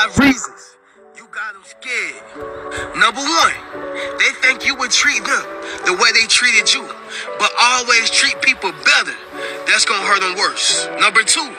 Five reasons you got them scared. Number one, they think you would treat them the way they treated you, but always treat people better. That's gonna hurt them worse. Number two,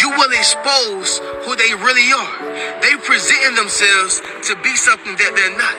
you will expose who they really are. They presenting themselves to be something that they're not.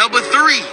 Number three,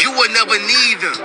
you will never need them.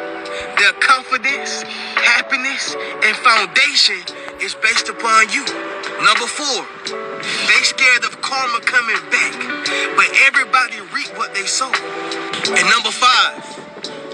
Their confidence, happiness, and foundation is based upon you. Number four, they scared of karma coming back, but everybody reap what they sow. And number five,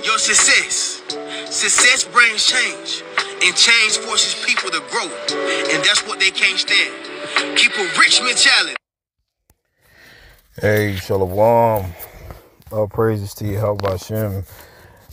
your success. Success brings change, and change forces people to grow, and that's what they can't stand. Keep a rich mentality. Hey, Shalom. All praises to you, Help Hashem.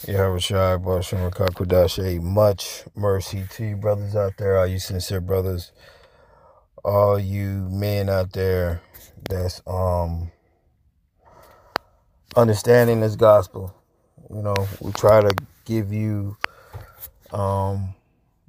Yahushua Bashem Kakudashe. Much mercy to you, brothers out there, all you sincere brothers, all you men out there that's um understanding this gospel. You know, we try to give you um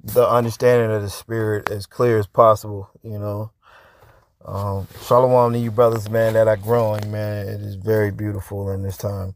the understanding of the spirit as clear as possible, you know. Um, shalom to you brothers, man, that are growing, man. It is very beautiful in this time.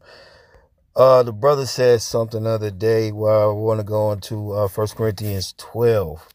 Uh, the brother said something the other day where I want to go into uh, 1 Corinthians 12.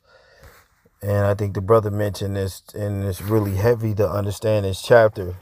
And I think the brother mentioned this, and it's really heavy to understand this chapter,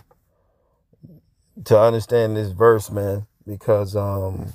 to understand this verse, man, because um,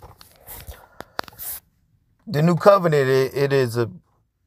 the new covenant, it, it is a,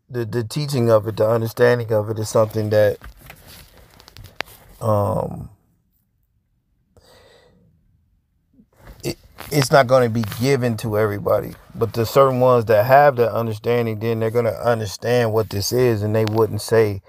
the, the teaching of it, the understanding of it is something that um, it's not going to be given to everybody. But the certain ones that have the understanding, then they're going to understand what this is, and they wouldn't say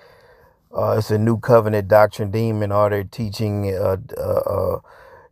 uh, it's a new covenant doctrine demon, or they're teaching, uh, uh, uh,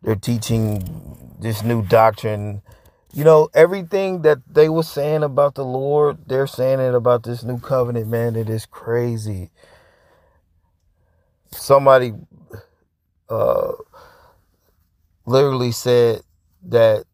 they're teaching this new doctrine. You know, everything that they were saying about the Lord, they're saying it about this new covenant, man. It is crazy. Somebody uh, literally said that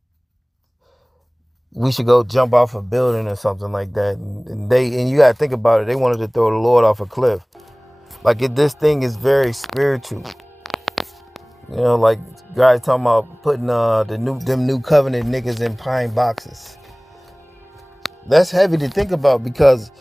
we should go jump off a building or something like that. And, they and you gotta think about it. They wanted to throw the Lord off a cliff. Like this thing is very spiritual. You know, like guys talking about putting uh the new them new covenant niggas in pine boxes. That's heavy to think about because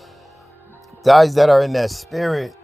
guys that are in that spirit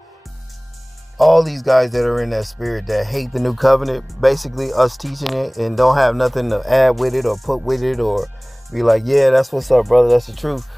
all these guys that are in that spirit that hate the new covenant, basically us teaching it and don't have nothing to add with it or put with it or be like, yeah, that's what's up, brother. That's the truth.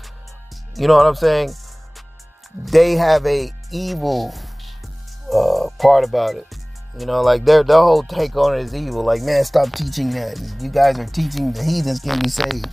You know what I'm saying? They have a evil uh, part about it. You know, like their their whole take on it is evil. Like, man, stop teaching that. You guys are teaching the heathens can be saved.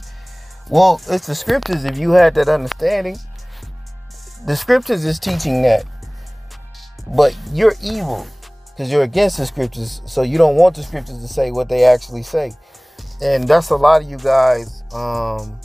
Well, it's the scriptures. If you had that understanding, the scriptures is teaching that but you're evil because you're against the scriptures. So you don't want the scriptures to say what they actually say. And that's a lot of you guys um,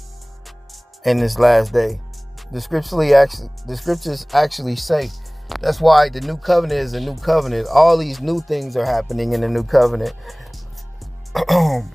in this last day. The scripturally actually the scriptures actually say that's why the new covenant is a new covenant. All these new things are happening in the new covenant. and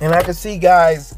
I can see guys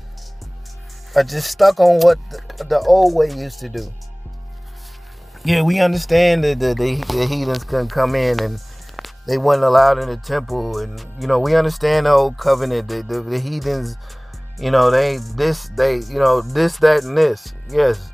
are just stuck on what the, the old way used to do yeah, we understand that the, the, the heathens couldn't come in and they weren't allowed in the temple, and you know we understand the old covenant. The, the, the heathens, you know, they this they you know this that and this. Yes,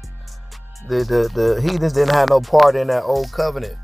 the, the the heathens didn't have no part in that old covenant.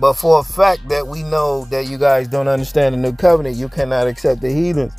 But for a fact that we know that you guys don't understand the new covenant, you cannot accept the heathens.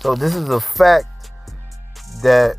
So this is a fact that,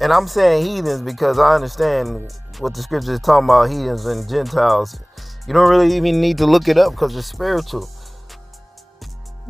and I'm saying heathens because I understand what the scripture is talking about heathens and Gentiles. You don't really even need to look it up because it's spiritual.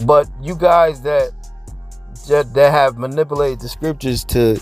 But you guys that that have manipulated the scriptures to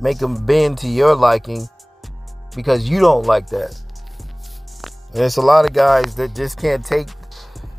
make them bend to your liking because you don't like that. And there's a lot of guys that just can't take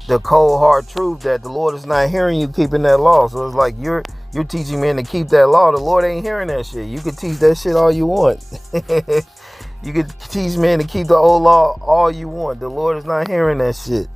the cold hard truth that the Lord is not hearing you keeping that law. So it's like you're you're teaching men to keep that law. The Lord ain't hearing that shit. You can teach that shit all you want. You can teach men to keep the old law all you want. The Lord is not hearing that shit.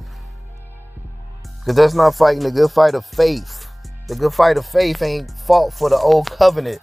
Because that's not fighting the good fight of faith. The good fight of faith ain't fought for the old covenant.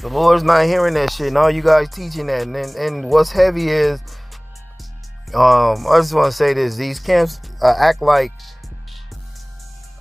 The Lord's not hearing that shit. And all you guys teaching that. And, and, and what's heavy is Um, I just want to say this: these camps uh, act like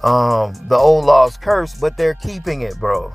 um the old law's curse, but they're keeping it, bro.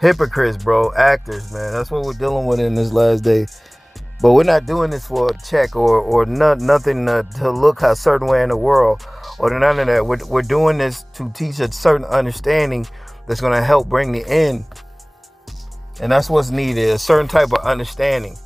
Hypocrites, bro. Actors, man. That's what we're dealing with in this last day. But we're not doing this for a check or or not, nothing to, to look a certain way in the world or none of that. We're, we're doing this to teach a certain understanding that's going to help bring the end. And that's what's needed a certain type of understanding.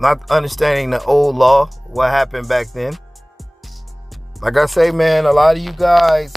Not understanding the old law, what happened back then. Like I say, man, a lot of you guys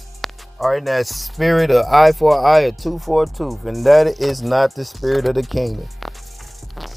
are in that spirit of eye for eye, a tooth for a tooth, and that is not the spirit of the kingdom.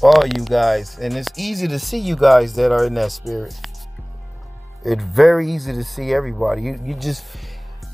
All you guys, and it's easy to see you guys that are in that spirit. It's very easy to see everybody. You you just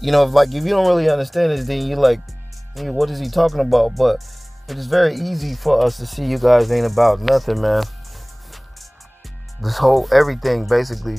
you know, like if you don't really understand this, then you're like, hey, what is he talking about? But it is very easy for us to see you guys ain't about nothing, man. This whole everything basically.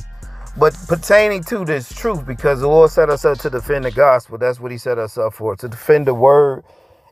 But pertaining to this truth, because the Lord set us up to defend the gospel. That's what He set us up for. To defend the word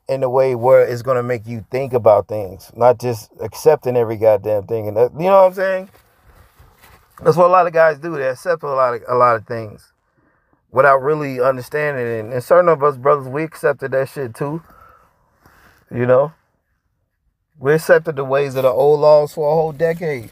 in a way where it's gonna make you think about things, not just accepting every goddamn thing. And that, you know what I'm saying? That's what a lot of guys do. They accept a lot of a lot of things without really understanding it. And certain of us brothers, we accepted that shit too. You know? We accepted the ways of the old laws for a whole decade.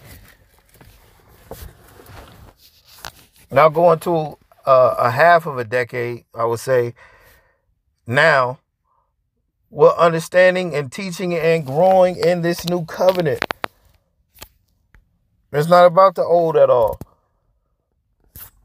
Now going to uh, a half of a decade, I would say, now we're understanding and teaching and growing in this new covenant. It's not about the old at all.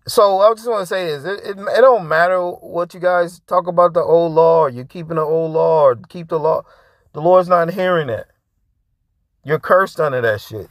So I just want to say this: it, it, it don't matter what you guys talk about the old law. Or you're keeping the old law, or keep the law. The Lord's not hearing that. You're cursed under that shit.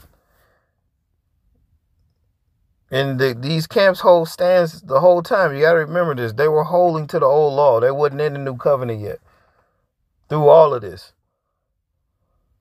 And the, these camps hold stands the whole time. You got to remember this. They were holding to the old law. They wasn't in the new covenant yet. Through all of this,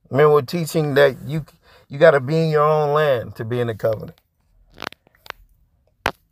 men were teaching that you you got to be in your own land to be in the covenant.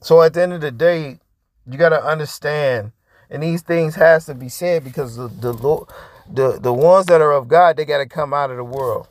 So at the end of the day, you got to understand, and these things has to be said because the the the, the ones that are of God, they got to come out of the world.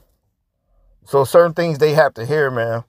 So certain things they have to hear, man.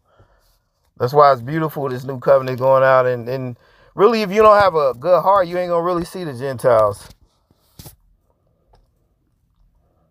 That's why it's beautiful this new covenant going out, and and really, if you don't have a good heart, you ain't gonna really see the Gentiles.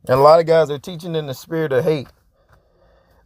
And a lot of guys are teaching in the spirit of hate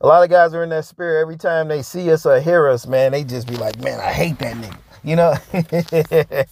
a lot of guys are in that spirit. Every time they see us or hear us, man, they just be like, man, I hate that nigga. You know?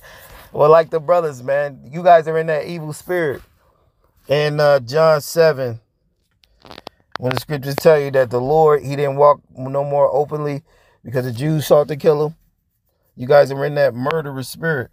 well, like the brothers, man, you guys are in that evil spirit. In uh, John 7, when the scriptures tell you that the Lord, he didn't walk no more openly because the Jews sought to kill him. You guys are in that murderous spirit.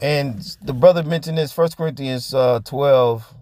And the brother mentioned this, First Corinthians uh, 12.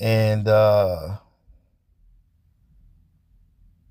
And uh,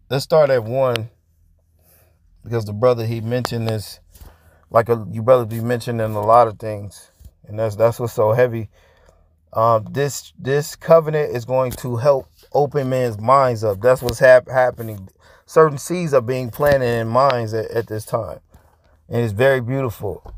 let's start at one because the brother he mentioned this like a, you brothers be mentioning a lot of things and that's that's what's so heavy um, this this covenant is going to help open men's minds up that's what's hap- happening certain seeds are being planted in minds at, at this time and it's very beautiful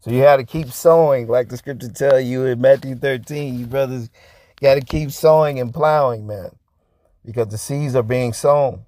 so you had to keep sowing like the scripture tell you in matthew 13 you brothers got to keep sowing and plowing man because the seeds are being sown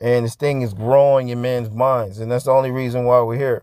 and this thing is growing in men's minds. And that's the only reason why we're here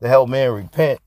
to help men repent,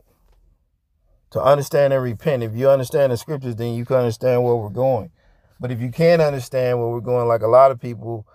to understand and repent. If you understand the scriptures, then you can understand where we're going. But if you can't understand where we're going, like a lot of people,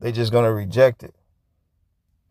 they're just going to reject it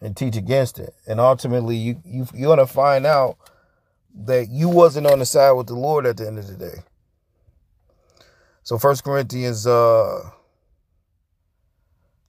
and teach against it. And ultimately, you, you, you're going to find out that you wasn't on the side with the Lord at the end of the day. So First Corinthians uh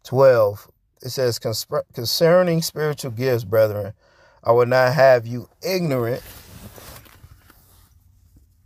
12, it says, Concerning spiritual gifts, brethren, I would not have you ignorant.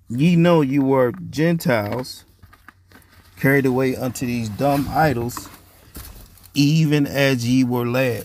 Ye know you were Gentiles, carried away unto these dumb idols, even as ye were led.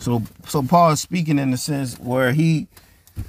So, so Paul is speaking in the sense where he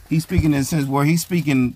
he's speaking in the sense where he's speaking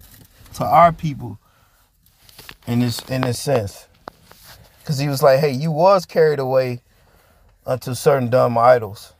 to our people in this in this sense. Because he was like, hey, you was carried away unto certain dumb idols.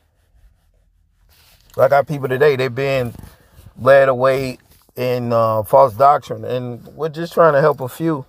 Like our people today, they've been led away in uh, false doctrine. And we're just trying to help a few.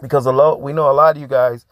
Because a lot, we know a lot of you guys,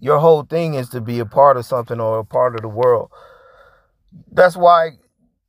your whole thing is to be a part of something or a part of the world. That's why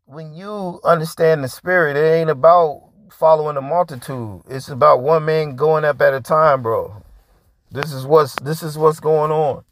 when you understand the spirit, it ain't about following the multitude. It's about one man going up at a time, bro. This is what's this is what's going on.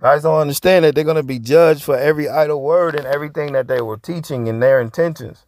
Guys don't understand that they're gonna be judged for every idle word and everything that they were teaching and their intentions.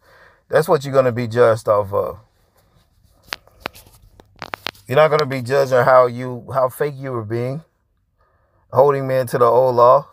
That's what you're gonna be judged off of. You're not gonna be judged on how you how fake you were being, holding men to the old law.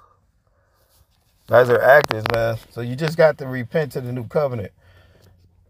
Guys are actors, man. So you just got to repent to the new covenant.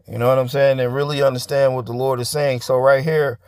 You know what I'm saying? And really understand what the Lord is saying. So right here,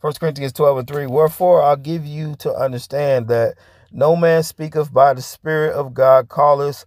1 Corinthians 12 and 3, Wherefore I'll give you to understand that no man speaketh by the Spirit of God, calleth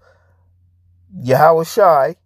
Yahweh Shai,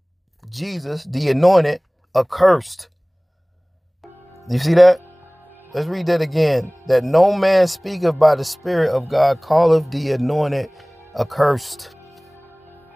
Jesus, the anointed, accursed. You see that? Let's read that again. That no man speaketh by the Spirit of God, calleth the anointed accursed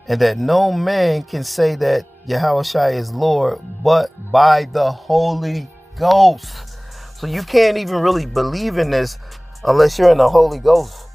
and that no man can say that Yahweh is Lord but by the Holy Ghost. So you can't even really believe in this unless you're in the Holy Ghost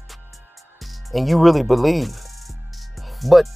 and you really believe. But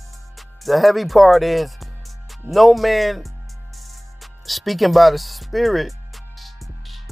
the heavy part is no man speaking by the Spirit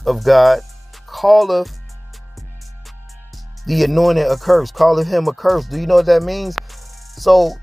of God calleth the anointed a curse, calleth him a curse. Do you know what that means? So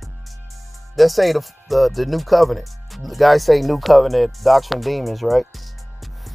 let's say the, the, the new covenant. The guys say new covenant doctrine demons, right?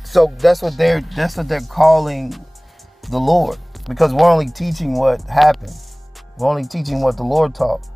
So that's what they're that's what they're calling the Lord because we're only teaching what happened. We're only teaching what the Lord taught.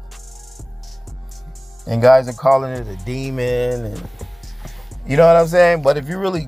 And guys are calling it a demon and you know what I'm saying? But if you really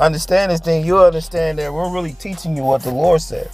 understand this thing, you'll understand that we're really teaching you what the Lord said.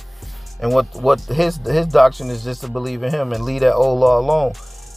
And what what his his doctrine is just to believe in him and leave that old law alone.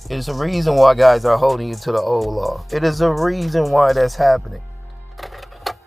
It is a reason why guys are holding you to the old law. It is a reason why that's happening.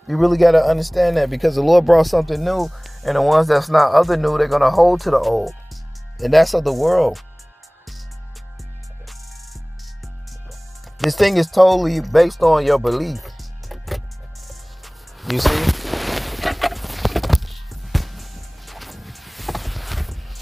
You really got to understand that because the Lord brought something new, and the ones that's not other new, they're going to hold to the old. And that's of the world. This thing is totally based on your belief. You see?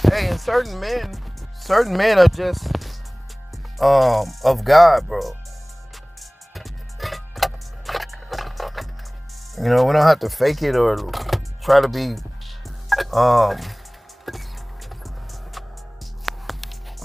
Hey, and certain men, certain men are just um of God, bro. You know, we don't have to fake it or try to be um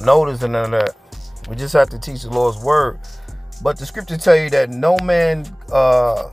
noticed and none of that. We just have to teach the Lord's word. But the scripture tell you that no man uh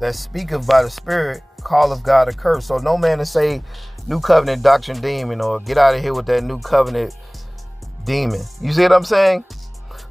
that speaketh by the Spirit call of God a curse. So no man to say new covenant doctrine demon or get out of here with that new covenant demon. You see what I'm saying?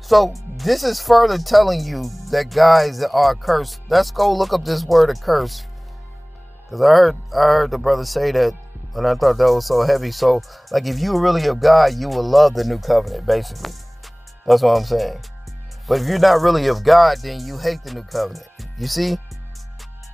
So this is further telling you that guys that are cursed. Let's go look up this word of curse. Because I heard I heard the brother say that and I thought that was so heavy. So like if you really of God, you will love the new covenant, basically. That's what I'm saying. But if you're not really of God, then you hate the new covenant. You see?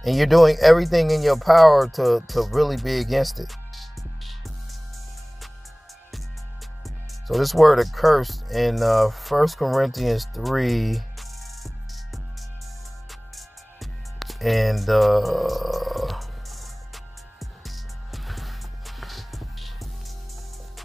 And you're doing everything in your power to, to really be against it. So this word accursed in uh, 1 Corinthians 3 and uh,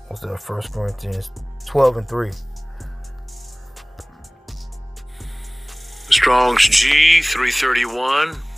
what's that? 1 Corinthians 12 and 3. Strong's G 331.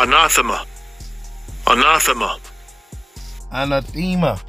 Anathema. Anathema. Anathema.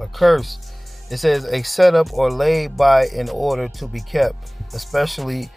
A curse it says a setup or laid by in order to be kept, especially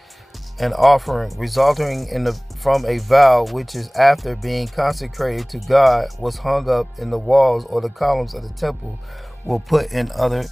an offering resulting in the from a vow which is after being consecrated to God was hung up in the walls or the columns of the temple will put in other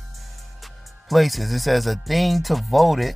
places. It says a thing devoted.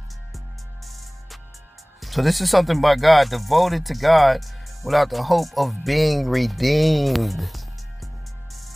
So this is something by God, devoted to God without the hope of being redeemed.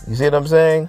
You see what I'm saying?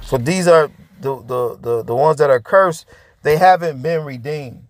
So these are the, the, the, the ones that are cursed, they haven't been redeemed.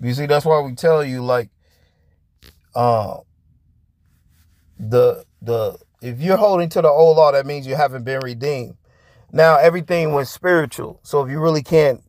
You see, that's why we tell you like uh the the if you're holding to the old law, that means you haven't been redeemed. Now everything was spiritual. So if you really can't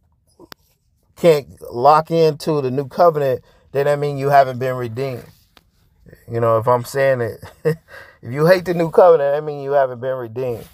can't lock into the new covenant, then that means you haven't been redeemed. You know, if I'm saying it, if you hate the new covenant, that means you haven't been redeemed.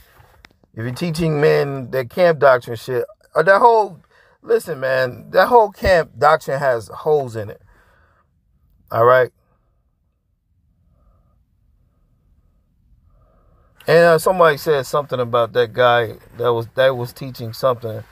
if you're teaching men that camp doctrine shit, or that whole listen, man, that whole camp doctrine has holes in it. All right. And uh, somebody said something about that guy that was that was teaching something.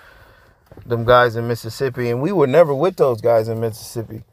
Them guys in Mississippi, and we were never with those guys in Mississippi.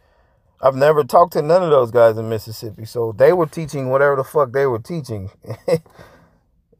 I've never talked to none of those guys in Mississippi, so they were teaching whatever the fuck they were teaching. you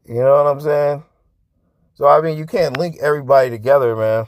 know what I'm saying? So I mean, you can't link everybody together, man.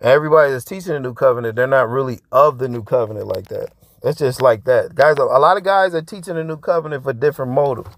Everybody that's teaching the new covenant, they're not really of the new covenant like that. It's just like that. Guys, a lot of guys are teaching the new covenant for different motives.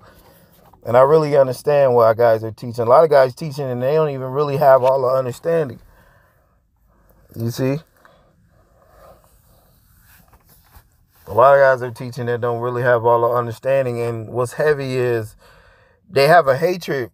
And I really understand why guys are teaching. A lot of guys teaching and they don't even really have all the understanding. You see? A lot of guys are teaching that don't really have all the understanding. And what's heavy is they have a hatred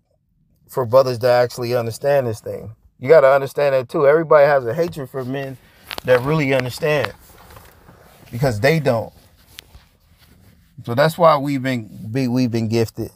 for brothers that actually understand this thing. You got to understand that too. Everybody has a hatred for men that really understand because they don't. So that's why we've been we've been gifted.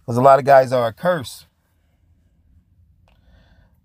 Because a lot of guys are a curse.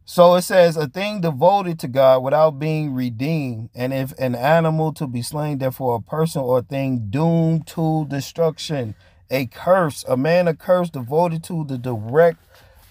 So it says a thing devoted to God without being redeemed, and if an animal to be slain, therefore a person or a thing doomed to destruction, a curse, a man a curse devoted to the direct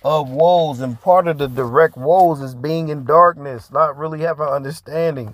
of woes, and part of the direct woes is being in darkness, not really having understanding.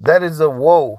That is a woe.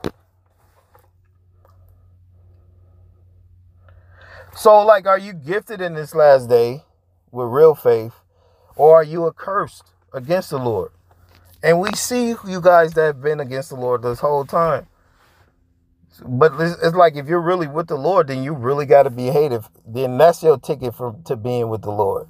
So, like, are you gifted in this last day with real faith, or are you accursed against the Lord? And we see you guys that have been against the Lord this whole time. But it's like if you're really with the Lord, then you really got to be hated. Then that's your ticket to being with the Lord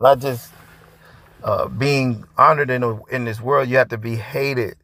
not just uh, being honored in a, in this world. You have to be hated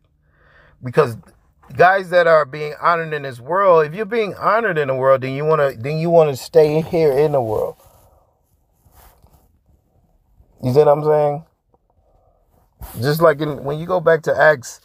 because guys that are being honored in this world, if you're being honored in the world, then you want to then you want to stay here in the world. You see what I'm saying? Just like in, when you go back to Acts,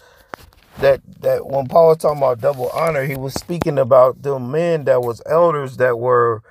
that that when Paul was talking about double honor, he was speaking about the men that was elders that were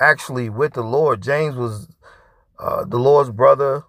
actually with the Lord. James was uh, the Lord's brother.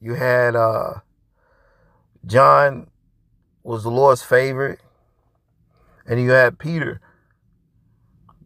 You had uh, John was the Lord's favorite, and you had Peter.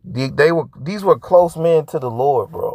They, they were these were close men to the Lord, bro.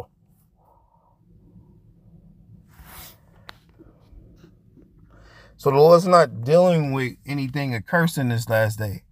So the Lord's not dealing with anything accursed in this last day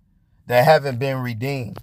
that haven't been redeemed.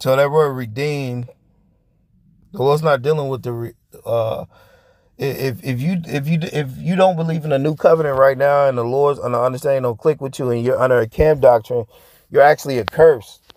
So that word redeemed, the Lord's not dealing with the uh, if if you if you if you don't believe in a new covenant right now and the Lord's and the understanding don't click with you and you're under a camp doctrine, you're actually accursed.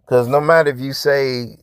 Because no matter if you say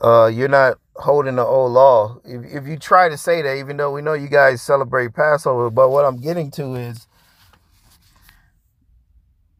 uh, you're not holding the old law, if if you try to say that, even though we know you guys celebrate Passover, but what I'm getting to is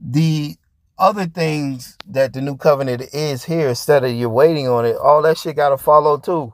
the other things that the new covenant is here instead of you're waiting on it, all that shit gotta follow too.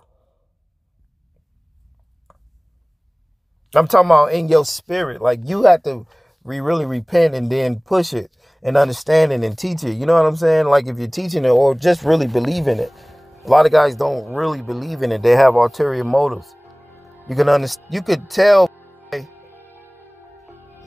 I'm talking about in your spirit. Like you have to re- really repent and then push it and understand it and teach it. You know what I'm saying? Like if you're teaching it or just really believe in it. A lot of guys don't really believe in it. They have ulterior motives. You can understand. You could tell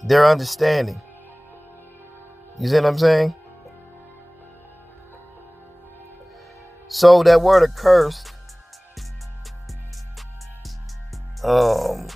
their understanding. You see what I'm saying? So that word accursed, um,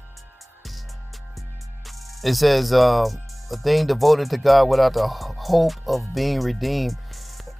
it says um, a thing devoted to God without the hope of being redeemed.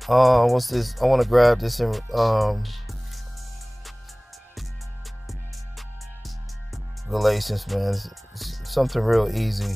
Uh, what's this? I want to grab this in um, Galatians, man. It's, it's something real easy.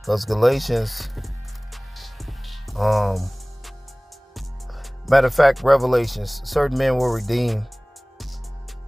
Because Galatians, um, matter of fact, Revelations, certain men were redeemed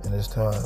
in his time.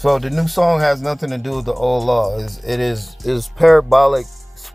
So the new song has nothing to do with the old law. It's, it is is parabolic.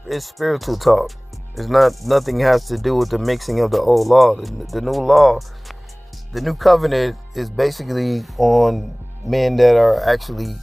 It's spiritual talk. It's not nothing has to do with the mixing of the old law. The, the new law, the new covenant is basically on men that are actually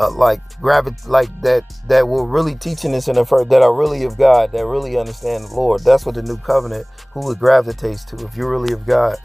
uh, like gravit like that that will really teaching this in the first that are really of God that really understand the Lord. That's what the new covenant who it gravitates to. If you're really of God,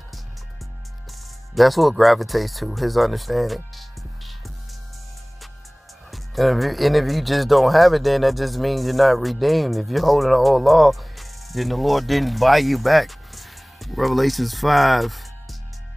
that's who it gravitates to. His understanding. And if, you, and if you just don't have it, then that just means you're not redeemed. If you're holding the old law, then the Lord didn't buy you back. Revelations 5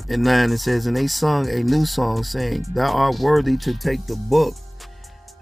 and 9 it says, And they sung a new song, saying, Thou art worthy to take the book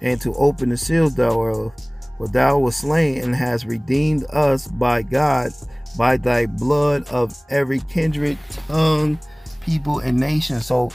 and to open the seals thereof. For thou wast slain and hast redeemed us by God by thy blood of every kindred, tongue, people, and nation. So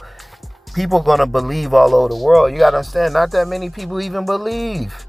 people gonna believe all over the world. You gotta understand, not that many people even believe.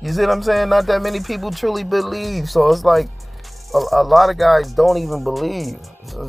You see what I'm saying? Not that many people truly believe. So it's like a, a lot of guys don't even believe.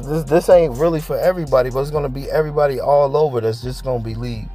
This this ain't really for everybody, but it's gonna be everybody all over that's just gonna believe.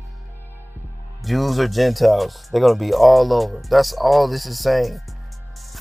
Jews or Gentiles, they're gonna be all over. That's all this is saying.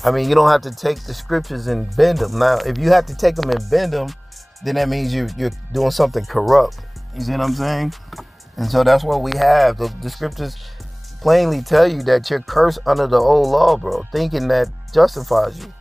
I mean, you don't have to take the scriptures and bend them. Now, if you have to take them and bend them, then that means you you're doing something corrupt. You see what I'm saying? And so that's what we have. The, the scriptures plainly tell you that you're cursed under the old law, bro, thinking that justifies you.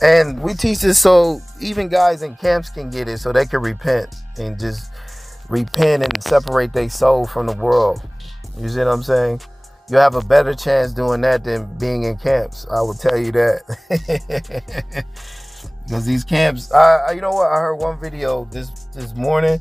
And we teach this so even guys in camps can get it so they can repent and just repent and separate their soul from the world. You see what I'm saying? You have a better chance doing that than being in camps. I will tell you that. because these camps, I, you know what? I heard one video this this morning.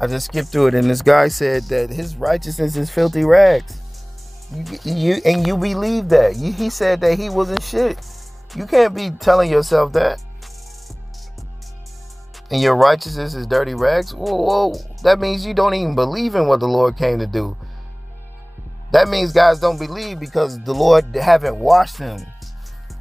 I just skipped through it, and this guy said that his righteousness is filthy rags. You, you and you believe that? You, he said that he wasn't shit. You can't be telling yourself that. And your righteousness is dirty rags. Whoa, whoa, that means you don't even believe in what the Lord came to do. That means guys don't believe because the Lord haven't washed them.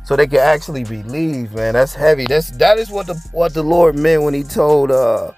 So they can actually believe, man. That's heavy. That's that is what the what the Lord meant when he told uh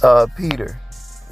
uh Peter.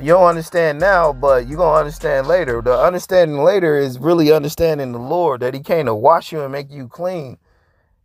You don't understand now, but you're gonna understand later. The understanding later is really understanding the Lord that He came to wash you and make you clean.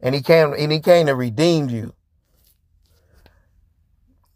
And He came and He came to redeem you.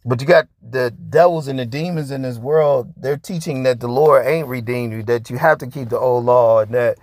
But you got the devils and the demons in this world, they're teaching that the Lord ain't redeemed you, that you have to keep the old law and that,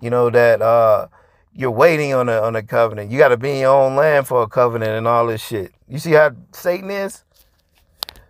you know, that uh you're waiting on a on a covenant. You gotta be in your own land for a covenant and all this shit. You see how Satan is?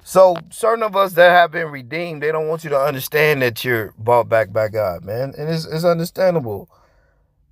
So certain of us that have been redeemed, they don't want you to understand that you're bought back by God, man. And it's, it's understandable.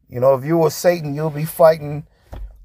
You know, if you were Satan, you'll be fighting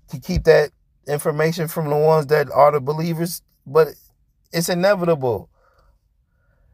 to keep that information from the ones that are the believers, but it's inevitable.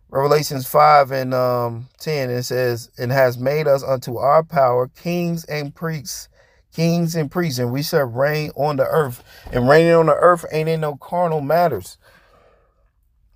Revelations 5 and um, 10, it says, and has made us unto our power kings and priests, kings and priests, and we shall reign on the earth. And reigning on the earth ain't in no carnal matters.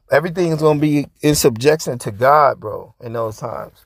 Everything is going to be in subjection to God, bro, in those times.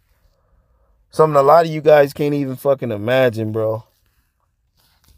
Something a lot of you guys can't even fucking imagine, bro.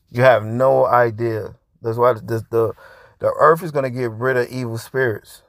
You have no idea. That's why the, the, the earth is going to get rid of evil spirits.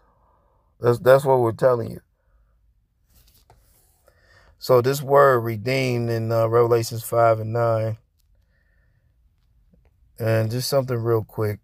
That's, that's what we're telling you. So this word redeemed in uh, Revelations 5 and 9. And just something real quick.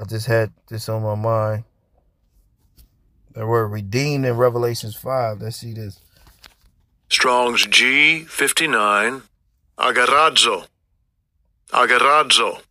I just had this on my mind. The word redeemed in Revelations 5. Let's see this. Strong's G59. Agorazo. Agorazo.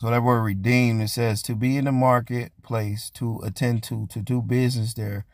So that word redeemed, it says to be in the marketplace, to attend to, to do business there,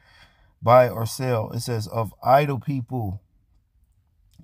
buy or sell. It says of idle people,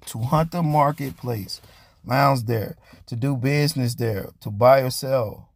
to hunt the marketplace, lounge there, to do business there, to buy or sell.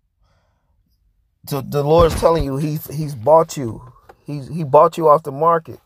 So the Lord's telling you he's he's bought you. He's he bought you off the market.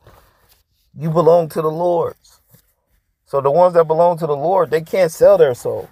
You belong to the Lord. So the ones that belong to the Lord, they can't sell their soul.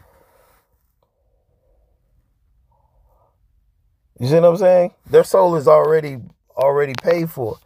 You see what I'm saying? Their soul is already already paid for.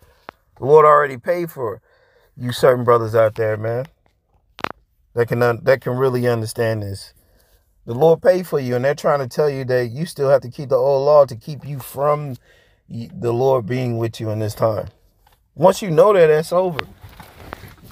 The Lord already paid for you certain brothers out there, man. That can that can really understand this. The Lord paid for you, and they're trying to tell you that you still have to keep the old law to keep you from the Lord being with you in this time. Once you know that, that's over.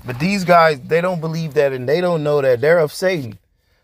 But these guys, they don't believe that, and they don't know that they're of Satan,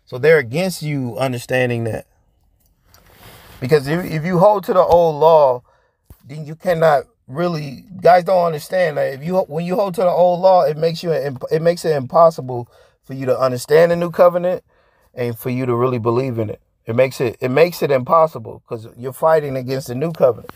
so they're against you understanding that. Because if, if you hold to the old law, then you cannot really guys don't understand that if you when you hold to the old law, it makes you it makes it impossible for you to understand the new covenant and for you to really believe in it. It makes it it makes it impossible because you're fighting against the new covenant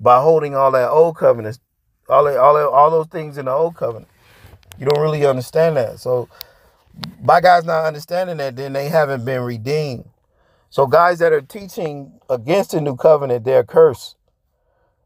by holding all that old covenant, all that, all that, all those things in the old covenant. You don't really understand that. So by guys not understanding that, then they haven't been redeemed. So guys that are teaching against the new covenant, they're cursed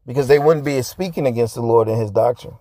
because they wouldn't be speaking against the Lord and his doctrine.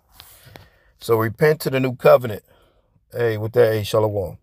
So repent to the new covenant. Hey, with that, hey, shalom.